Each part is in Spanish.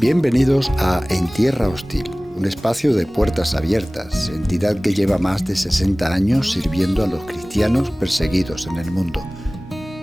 Bienvenidos a En Tierra Hostil, un espacio de puertas abiertas, entidad que lleva más de 60 años sirviendo a los cristianos perseguidos en el mundo.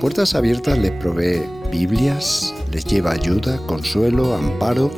Puertas Abiertas les provee Biblias, les lleva ayuda, consuelo, amparo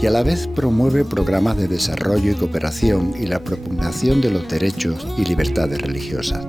y a la vez promueve programas de desarrollo y cooperación y la propugnación de los derechos y libertades religiosas.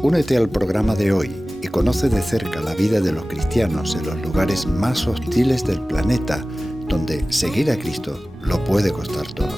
Únete al programa de hoy y conoce de cerca la vida de los cristianos en los lugares más hostiles del planeta donde seguir a Cristo lo puede costar todo.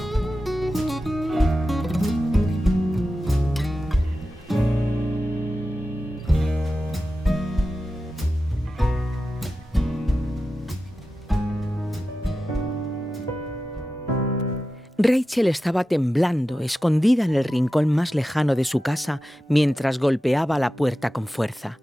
Rachel estaba temblando, escondida en el rincón más lejano de su casa, mientras golpeaba la puerta con fuerza.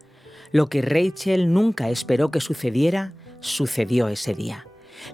Lo que Rachel nunca esperó que sucediera, sucedió ese día.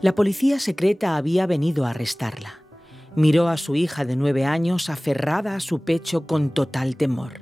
La policía secreta había venido a arrestarla. Miró a su hija de nueve años aferrada a su pecho con total temor.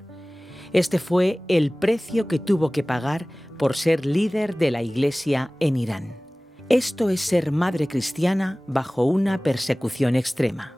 Este fue el precio que tuvo que pagar por ser líder de la Iglesia en Irán. Esto es ser madre cristiana bajo una persecución extrema.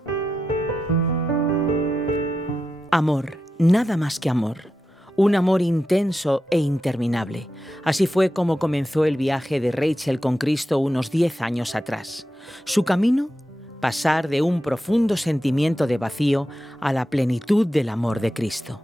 Amor, nada más que amor un amor intenso e interminable. Así fue como comenzó el viaje de Rachel con Cristo unos diez años atrás. Su camino, pasar de un profundo sentimiento de vacío a la plenitud del amor de Cristo.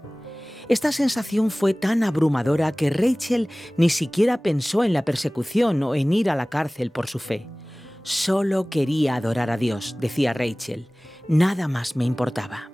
Esta sensación fue tan abrumadora que Rachel ni siquiera pensó en la persecución o en ir a la cárcel por su fe. Solo quería adorar a Dios, decía Rachel. Nada más me importaba.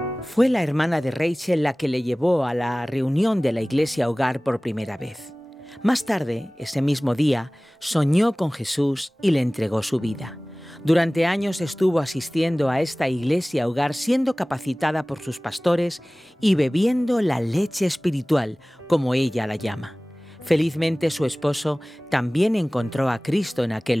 Fue la hermana de Rachel la que le llevó a la reunión de la iglesia hogar por primera vez. Más tarde, ese mismo día, soñó con Jesús y le entregó su vida. Durante años estuvo asistiendo a esta iglesia hogar siendo capacitada por sus pastores y bebiendo la leche espiritual, como ella la llama. Felizmente su esposo también encontró a Cristo en aquel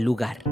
lugar.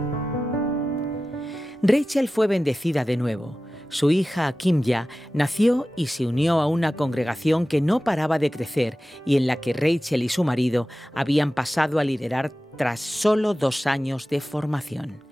Rachel fue bendecida de nuevo. Su hija Kimya nació y se unió a una congregación que no paraba de crecer y en la que Rachel y su marido habían pasado a liderar tras solo dos años de formación.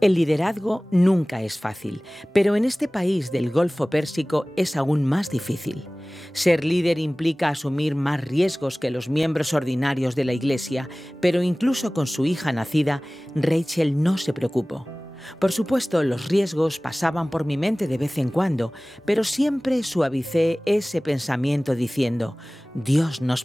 El liderazgo nunca es fácil, pero en este país del Golfo Pérsico es aún más difícil. Ser líder implica asumir más riesgos que los miembros ordinarios de la Iglesia, pero incluso con su hija nacida, Rachel no se preocupó. Por supuesto, los riesgos pasaban por mi mente de vez en cuando, pero siempre suavicé ese pensamiento diciendo, Dios nos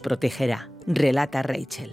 protegerá, relata Rachel.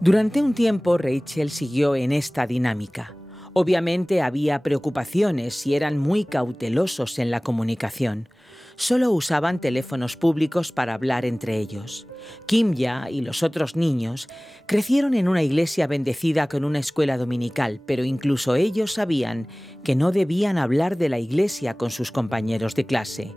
Durante un tiempo Rachel siguió en esta dinámica. Obviamente había preocupaciones y eran muy cautelosos en la comunicación solo usaban teléfonos públicos para hablar entre ellos. Kimya y los otros niños crecieron en una iglesia bendecida con una escuela dominical, pero incluso ellos sabían que no debían hablar de la iglesia con sus compañeros de clase.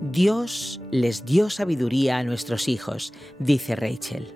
Dios les dio sabiduría a nuestros hijos, dice Rachel.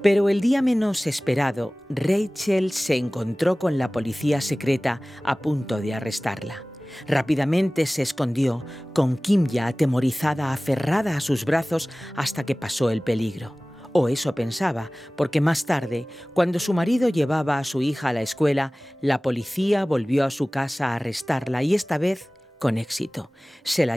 Pero el día menos esperado, Rachel se encontró con la policía secreta a punto de arrestarla. Rápidamente se escondió, con Kim ya atemorizada, aferrada a sus brazos hasta que pasó el peligro. O eso pensaba, porque más tarde, cuando su marido llevaba a su hija a la escuela, la policía volvió a su casa a arrestarla y esta vez, con éxito, se la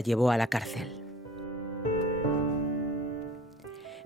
llevó a la cárcel.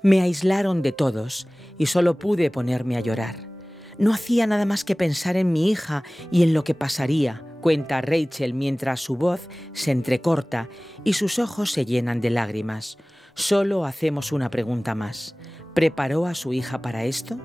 Me aislaron de todos y solo pude ponerme a llorar. No hacía nada más que pensar en mi hija y en lo que pasaría, cuenta Rachel mientras su voz se entrecorta y sus ojos se llenan de lágrimas. Solo hacemos una pregunta más. ¿Preparó a su hija para esto?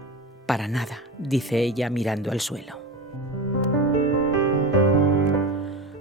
Para nada, dice ella mirando al suelo.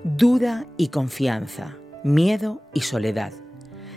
Duda y confianza, miedo y soledad.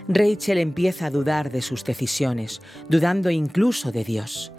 Rachel empieza a dudar de sus decisiones, dudando incluso de Dios.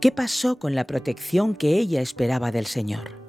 ¿Qué pasó con la protección que ella esperaba del Señor?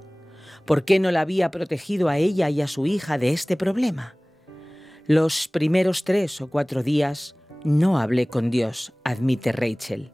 ¿Por qué no la había protegido a ella y a su hija de este problema? Los primeros tres o cuatro días no hablé con Dios, admite Rachel.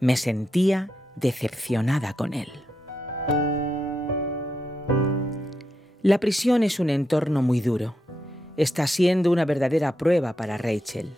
Me sentía decepcionada con Él. La prisión es un entorno muy duro. Está siendo una verdadera prueba para Rachel.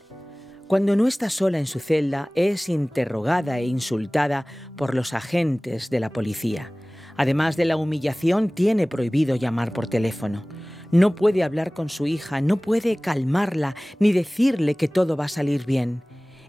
Cuando no está sola en su celda, es interrogada e insultada por los agentes de la policía. Además de la humillación, tiene prohibido llamar por teléfono. No puede hablar con su hija, no puede calmarla ni decirle que todo va a salir bien.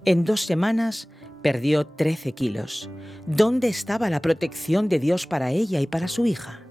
En dos semanas perdió 13 kilos. ¿Dónde estaba la protección de Dios para ella y para su hija?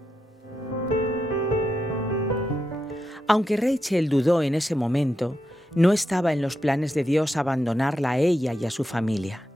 Aunque Rachel dudó en ese momento, no estaba en los planes de Dios abandonarla a ella y a su familia.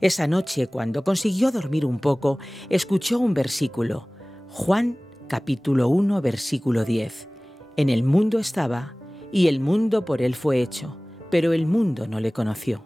Esa noche, cuando consiguió dormir un poco, escuchó un versículo, Juan capítulo 1, versículo 10. En el mundo estaba, y el mundo por él fue hecho, pero el mundo no le conoció.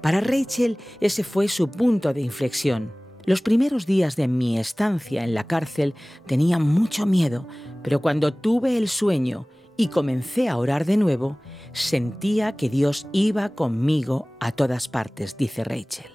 Para Rachel ese fue su punto de inflexión. Los primeros días de mi estancia en la cárcel tenía mucho miedo, pero cuando tuve el sueño y comencé a orar de nuevo, sentía que Dios iba conmigo a todas partes, dice Rachel.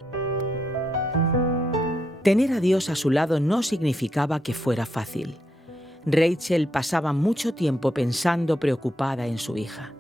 Tener a Dios a su lado no significaba que fuera fácil. Rachel pasaba mucho tiempo pensando preocupada en su hija.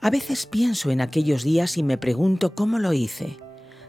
A veces pienso en aquellos días y me pregunto cómo lo hice.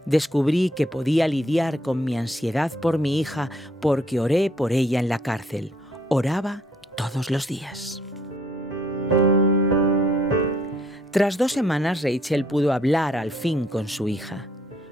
Descubrí que podía lidiar con mi ansiedad por mi hija porque oré por ella en la cárcel. Oraba todos los días. Tras dos semanas Rachel pudo hablar al fin con su hija.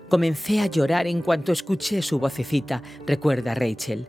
Comencé a llorar en cuanto escuché su vocecita, recuerda Rachel.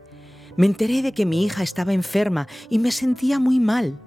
Me enteré de que mi hija estaba enferma y me sentía muy mal.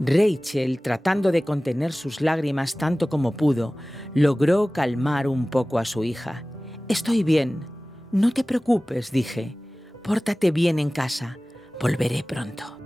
Rachel, tratando de contener sus lágrimas tanto como pudo, logró calmar un poco a su hija. Estoy bien. No te preocupes, dije. Pórtate bien en casa. Volveré pronto.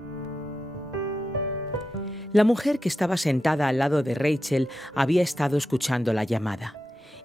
La mujer que estaba sentada al lado de Rachel había estado escuchando la llamada.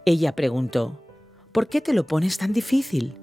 Ella preguntó, ¿Por qué te lo pones tan difícil?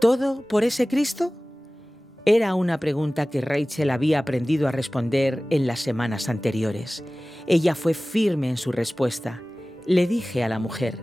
¿Todo por ese Cristo? Era una pregunta que Rachel había aprendido a responder en las semanas anteriores. Ella fue firme en su respuesta. Le dije a la mujer,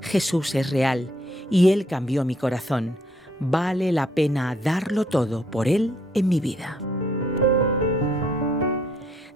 Jesús es real y Él cambió mi corazón. Vale la pena darlo todo por Él en mi vida.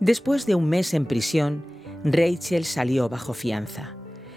Después de un mes en prisión, Rachel salió bajo fianza.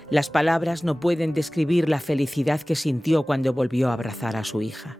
Las palabras no pueden describir la felicidad que sintió cuando volvió a abrazar a su hija.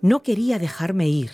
No quería dejarme ir.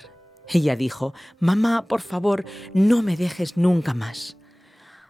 Ella dijo, Mamá, por favor, no me dejes nunca más.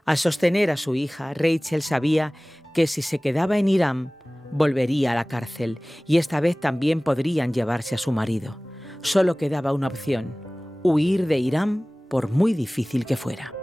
Al sostener a su hija, Rachel sabía que si se quedaba en Irán, volvería a la cárcel y esta vez también podrían llevarse a su marido. Solo quedaba una opción, huir de Irán por muy difícil que fuera.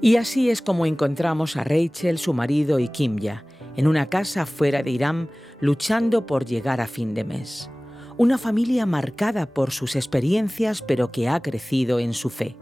Y así es como encontramos a Rachel, su marido y Kimya en una casa fuera de Irán luchando por llegar a fin de mes. Una familia marcada por sus experiencias pero que ha crecido en su fe.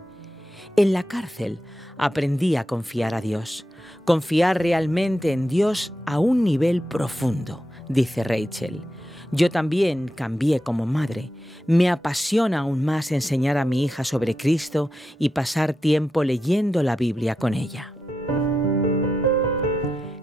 En la cárcel aprendí a confiar a Dios, confiar realmente en Dios a un nivel profundo, dice Rachel. Yo también cambié como madre. Me apasiona aún más enseñar a mi hija sobre Cristo y pasar tiempo leyendo la Biblia con ella.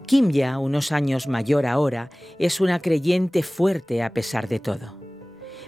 Kim ya, unos años mayor ahora, es una creyente fuerte a pesar de todo.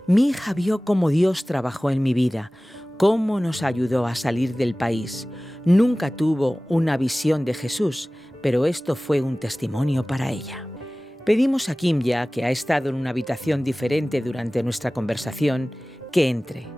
Mi hija vio cómo Dios trabajó en mi vida, cómo nos ayudó a salir del país. Nunca tuvo una visión de Jesús, pero esto fue un testimonio para ella. Pedimos a Kimya, que ha estado en una habitación diferente durante nuestra conversación, que entre.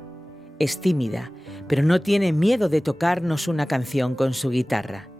Es tímida, pero no tiene miedo de tocarnos una canción con su guitarra.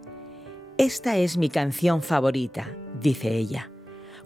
Esta es mi canción favorita, dice ella.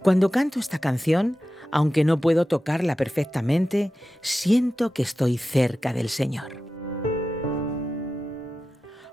Cuando canto esta canción, aunque no puedo tocarla perfectamente, siento que estoy cerca del Señor.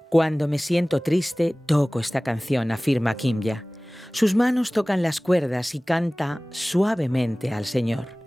Cuando me siento triste, toco esta canción, afirma Kimya. Sus manos tocan las cuerdas y canta suavemente al Señor.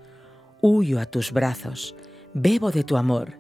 Huyo a tus brazos, bebo de tu amor,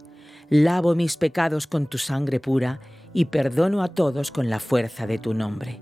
lavo mis pecados con tu sangre pura y perdono a todos con la fuerza de tu nombre.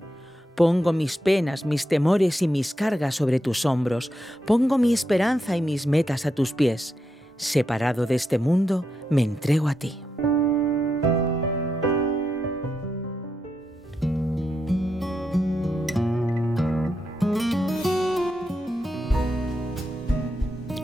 Pongo mis penas, mis temores y mis cargas sobre tus hombros, pongo mi esperanza y mis metas a tus pies. Separado de este mundo, me entrego a ti.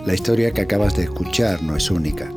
La historia que acabas de escuchar no es única.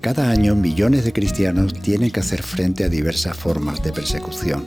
Cada año millones de cristianos tienen que hacer frente a diversas formas de persecución.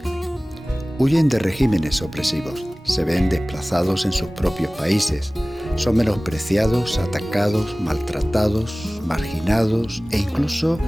Huyen de regímenes opresivos, se ven desplazados en sus propios países, son menospreciados, atacados, maltratados, marginados e incluso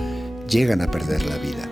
llegan a perder la vida.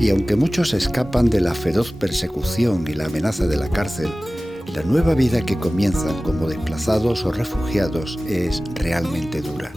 Y aunque muchos escapan de la feroz persecución y la amenaza de la cárcel, la nueva vida que comienzan como desplazados o refugiados es realmente dura.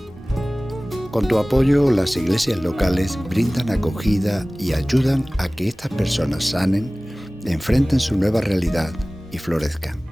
Con tu apoyo, las iglesias locales brindan acogida y ayudan a que estas personas sanen, enfrenten su nueva realidad y florezcan.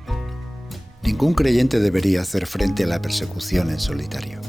Ningún creyente debería hacer frente a la persecución en solitario.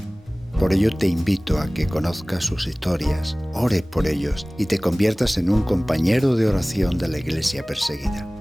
Por ello te invito a que conozcas sus historias, ores por ellos y te conviertas en un compañero de oración de la iglesia perseguida.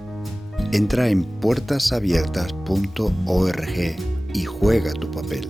Entra en puertasabiertas.org y juega tu papel.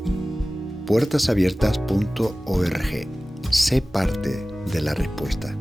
puertasabiertas.org. Sé parte de la respuesta.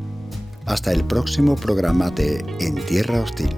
Hasta el próximo programa de En Tierra Hostil.